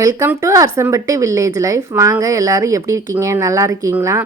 Welcome to Arasampattu village life வாங்க எல்லாரும் எப்படி இருக்கீங்க? நல்லா இருக்கீங்களா?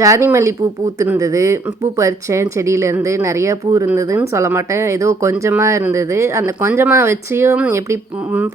ஜாதி மல்லி பூ பூத்துருந்தது. பூ பறித்தேன் செடியிலேருந்து நிறைய பூ இருந்ததுன்னு சொல்ல மாட்டேன். ஏதோ கொஞ்சமாக இருந்தது. அந்த கொஞ்சமாக வச்சியும் எப்படி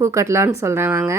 பூ கட்டலான்னு சொல்கிறேன் வாங்க.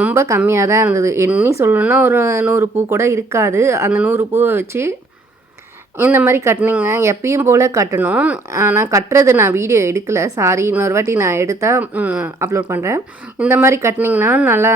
ரொம்ப கம்மியாக தான் இருந்தது. எண்ணி சொல்லணுன்னா ஒரு நூறு பூ கூட இருக்காது. அந்த நூறு பூவை வச்சு இந்த மாதிரி கட்டினீங்க. எப்பயும் போல் கட்டணும். நான் கட்டுறது நான் வீடியோ எடுக்கலை. சாரி இன்னொரு வாட்டி நான் எடுத்தால் அப்லோட் பண்ணுறேன் இந்த மாதிரி கட்டினீங்கன்னா நல்லா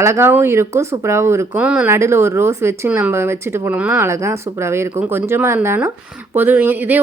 அழகாகவும் இருக்கும் சூப்பராகவும் இருக்கும். நடுவில் ஒரு ரோஸ் வச்சு நம்ம வச்சுட்டு போனோம்னா அழகாக சூப்பராகவே இருக்கும். கொஞ்சமாக இருந்தாலும் பொது இதே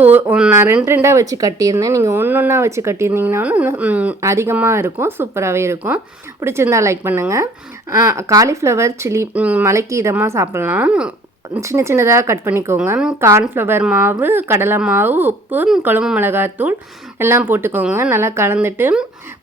நான் ரெண்டு ரெண்டாக வச்சு கட்டியிருந்தேன். நீங்கள் ஒன்று ஒன்றா வச்சு கட்டியிருந்தீங்கன்னாலும் இன்னும் அதிகமாக இருக்கும் சூப்பராகவே இருக்கும். பிடிச்சிருந்தா லைக் பண்ணுங்கள் காலிஃப்ளவர் சில்லி மலைக்கு இதமாக சாப்பிட்லாம். சின்ன சின்னதாக கட் பண்ணிக்கோங்க. கார்ன்ஃப்ளவர் மாவு கடலை மாவு உப்பு குழம்பு மிளகாத்தூள் எல்லாம் போட்டுக்கோங்க. நல்லா கலந்துட்டு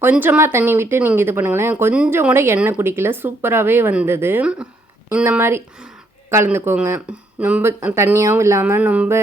கொஞ்சமாக தண்ணி விட்டு நீங்கள் இது பண்ணுங்களேன். கொஞ்சம் கூட எண்ணெய் குடிக்கல. சூப்பராகவே வந்தது. இந்த மாதிரி கலந்துக்கோங்க. ரொம்ப தண்ணியாகவும் இல்லாமல் ரொம்ப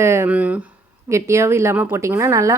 கெட்டியாகவும் இல்லாமல் போட்டிங்கன்னா நல்லா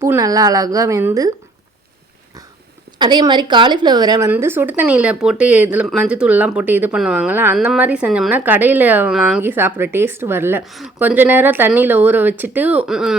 பூ நல்லா அழகாக வெந்து அதே மாதிரி காலிஃப்ளவரை வந்து சுடு தண்ணியில் போட்டு இதில் மஞ்சத்தூள்லாம் போட்டு இது பண்ணுவாங்கள்ல அந்த மாதிரி செஞ்சோம்னா கடையில் வாங்கி சாப்பிட்ற டேஸ்ட் வரல. கொஞ்ச நேரம் தண்ணியில் ஊற வச்சுட்டு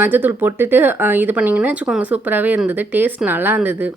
மஞ்சத்தூள் போட்டுட்டு இது பண்ணிங்கன்னா வச்சுக்கோங்க சூப்பராகவே இருந்தது. டேஸ்ட் நல்லா இருந்தது.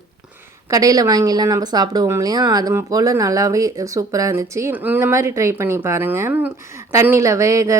கடையில் வாங்கிலாம் நம்ம சாப்பிடுவோம் இல்லையா? அது போல் நல்லாவே சூப்பராக இருந்துச்சு. இந்த மாதிரி ட்ரை பண்ணி பாருங்கள் தண்ணியில் வேக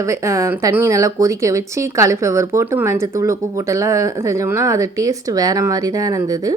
தண்ணி நல்லா கொதிக்க வச்சு காலிஃப்ளவர் போட்டு மஞ்சத்தூள் உப்பு போட்டெல்லாம் செஞ்சோம்னா அது டேஸ்ட் வேறு மாதிரி தான் இருந்தது.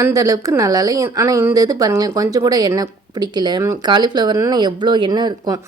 அந்த அளவுக்கு நல்லா ஆனால் இந்த இது பாருங்களேன் கொஞ்சம் கூட எண்ணெய் பிடிக்கல. காலிஃப்ளவர்னால் எவ்வளோ எண்ணெய் இருக்கும்.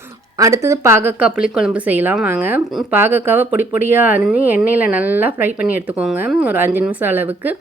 அடுத்தது பாகக்காய் புளிக்குழம்பு செய்யலாம் வாங்க. பாகக்காவை பொடி பொடியாக அரிஞ்சு எண்ணெயில் நல்லா ஃப்ரை பண்ணி எடுத்துக்கோங்க. ஒரு அஞ்சு நிமிஷம் அளவுக்கு.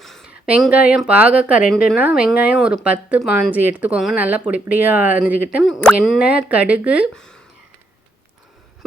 வெங்காயம் பாகக்காய் ரெண்டுனா வெங்காயம் ஒரு பத்து பாஞ்சு எடுத்துக்கோங்க. நல்லா பொடி பொடியாக அரிஞ்சிக்கிட்டு எண்ணெய் கடுகு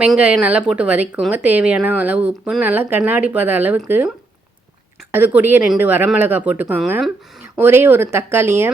வெங்காயம் நல்லா போட்டு வதக்கிக்கோங்க. தேவையான அளவு உப்பு நல்லா கண்ணாடி பாத அளவுக்கு. அது கூடயே ரெண்டு வரமிளகா போட்டுக்கோங்க. ஒரே ஒரு தக்காளியை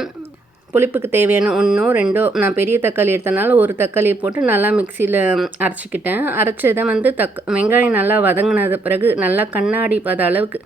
புளிப்புக்கு தேவையான ஒன்றோ ரெண்டோ நான் பெரிய தக்காளி எடுத்தனால ஒரு தக்காளியை போட்டு நல்லா மிக்சியில் அரைச்சிக்கிட்டேன். அரைச்சதை வந்து தக் வெங்காயம் நல்லா வதங்கினது பிறகு நல்லா கண்ணாடி பத அளவுக்கு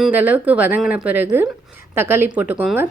இந்த அளவுக்கு வதங்கின பிறகு தக்காளி போட்டுக்கோங்க.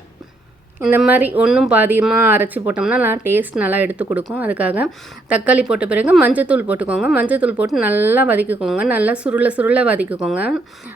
இந்த மாதிரி ஒன்றும் பாதியமாக அரைச்சி போட்டோம்னா நல்லா டேஸ்ட் நல்லா எடுத்து கொடுக்கும். அதுக்காக தக்காளி போட்ட பிறகு மஞ்சத்தூள் போட்டுக்கோங்க. மஞ்சத்தூள் போட்டு நல்லா வதக்கிக்கோங்க. நல்லா சுருளை சுருளை வதக்கிக்கோங்க.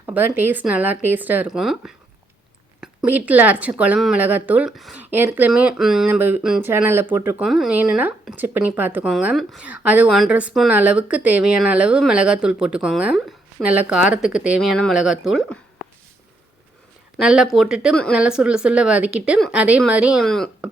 அப்போ தான் டேஸ்ட் நல்லா டேஸ்ட்டாக இருக்கும். வீட்டில் அரைச்ச குழம்பு மிளகாத்தூள் ஏற்கனவே நம்ம சேனலில் போட்டிருக்கோம். வேணும்னா செக் பண்ணி பார்த்துக்கோங்க. அது ஒன்றரை ஸ்பூன் அளவுக்கு தேவையான அளவு மிளகாத்தூள் போட்டுக்கோங்க. நல்லா காரத்துக்கு தேவையான மிளகாத்தூள். நல்லா போட்டுட்டு நல்லா சுருள சுருள வதக்கிட்டு அதே மாதிரி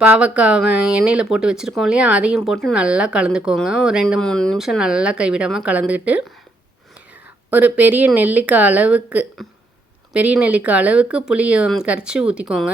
பாவக்காய் எண்ணெயில் போட்டு வச்சுருக்கோம் இல்லையா அதையும் போட்டு நல்லா கலந்துக்கோங்க. ஒரு ரெண்டு மூணு நிமிஷம் நல்லா கைவிடாமல் கலந்துக்கிட்டு ஒரு பெரிய நெல்லிக்காய் அளவுக்கு பெரிய நெல்லிக்காய் அளவுக்கு புளியை கரைச்சி ஊற்றிக்கோங்க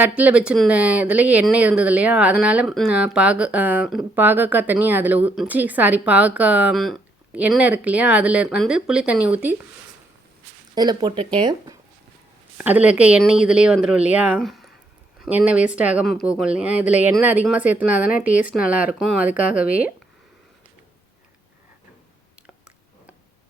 தட்டில் வச்சுருந்த இதில் எண்ணெய் இருந்தது இல்லையா அதனால் பாக பாகக்காய் தண்ணி அதில் ஊற்றி சாரி பாகக்காய் எண்ணெய் இருக்கு இல்லையா அதில் வந்து புளி தண்ணி ஊற்றி இதில் போட்டிருக்கேன். அதில் இருக்க எண்ணெய் இதுலேயே வந்துடும் இல்லையா? எண்ணெய் வேஸ்ட் ஆகாமல் போகும் இல்லையா? இதில் எண்ணெய் அதிகமாக சேர்த்துனா தானே டேஸ்ட் நல்லாயிருக்கும் அதுக்காகவே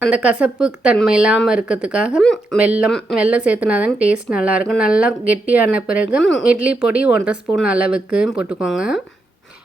அந்த கசப்பு தன்மை இல்லாமல் இருக்கிறதுக்காக வெல்லம் வெல்லம் சேர்த்துனா தான் டேஸ்ட் நல்லாயிருக்கும் நல்லா கெட்டியான பிறகு இட்லி பொடி ஒன்றரை ஸ்பூன் அளவுக்கு போட்டுக்கோங்க.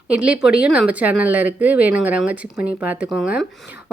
இட்லி பொடியும் நம்ம சேனலில் இருக்குது வேணுங்கிறவங்க செக் பண்ணி பார்த்துக்கோங்க.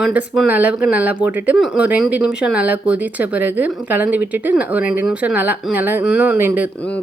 ஒன்றரை ஸ்பூன் அளவுக்கு நல்லா போட்டுட்டு ஒரு ரெண்டு நிமிஷம் நல்லா கொதித்த பிறகு கலந்து விட்டுட்டு ஒரு ரெண்டு நிமிஷம் நல்லா நல்லா இன்னும் ரெண்டு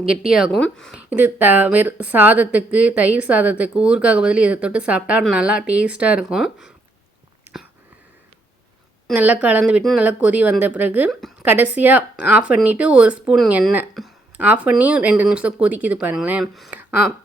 கெட்டியாகும். இது த வெறு சாதத்துக்கு தயிர் சாதத்துக்கு ஊருக்காக பதில் இதை தொட்டு சாப்பிட்டா நல்லா டேஸ்ட்டாக இருக்கும். நல்லா கலந்து விட்டு நல்லா கொதி வந்த பிறகு கடைசியாக ஆஃப் பண்ணிவிட்டு ஒரு ஸ்பூன் எண்ணெய். ஆஃப் பண்ணி ரெண்டு நிமிஷம் கொதிக்குது பாருங்களேன். ஆஃப்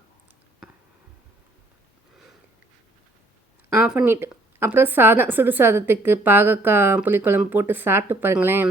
ஆஃப் பண்ணிவிட்டு அப்புறம் சாதம் சுடு சாதத்துக்கு பாகக்காய் புளிக்குழம்பு போட்டு சாப்பிட்டு பாருங்களேன்.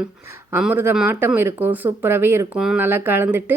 அமிர்த மாட்டம் இருக்கும் சூப்பராகவே இருக்கும். நல்லா கலந்துட்டு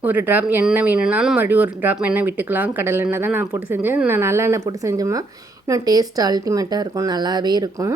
ஒரு ட்ராப் எண்ணெய் வேணும்னாலும் மறுபடியும் ஒரு ட்ராப் எண்ணெய் விட்டுக்கலாம். கடலை எண்ணெய் தான் நான் போட்டு செஞ்சேன். நான் நல்லெண்ணெய் போட்டு செஞ்சோம்னா இன்னும் டேஸ்ட் அல்டிமேட்டாக இருக்கும் நல்லாவே இருக்கும்.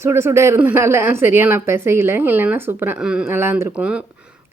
சுட சுட இருந்தனால சரியாக நான் பிசையில. இல்லைன்னா சூப்பராக நல்லா இருந்திருக்கும்.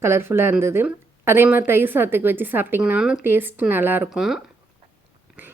கலர்ஃபுல்லாக இருந்தது. அதே மாதிரி தயிர் சாத்துக்கு வச்சு சாப்பிட்டிங்கனாலும் டேஸ்ட் நல்லாயிருக்கும்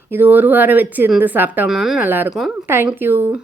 இது ஒரு வாரம் வச்சு இருந்து சாப்பிட்டோம்னாலும் நல்லாயிருக்கும். தேங்க்யூ